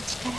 力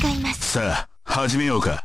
使います。さあ始めようか。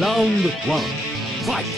ラウンド1ファイト。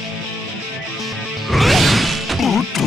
おっと。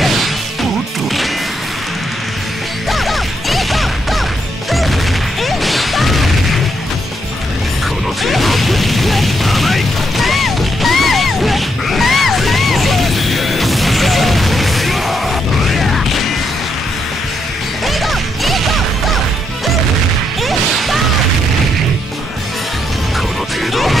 この程度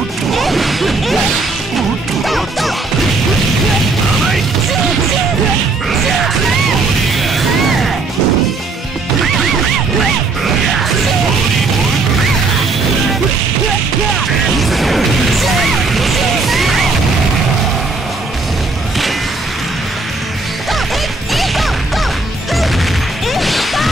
おっと。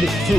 ください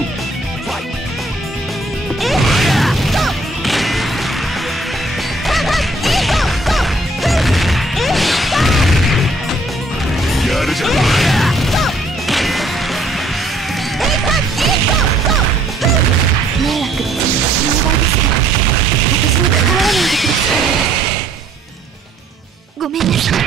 ごめんなさい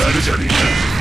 やるじゃねえか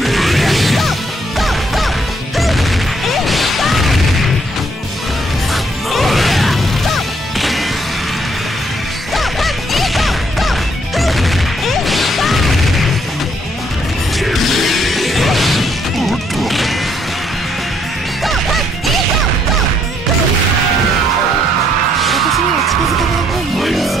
私には近づかない方がいいです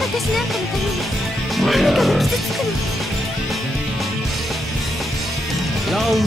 私なんかのために何かが傷つくのラウン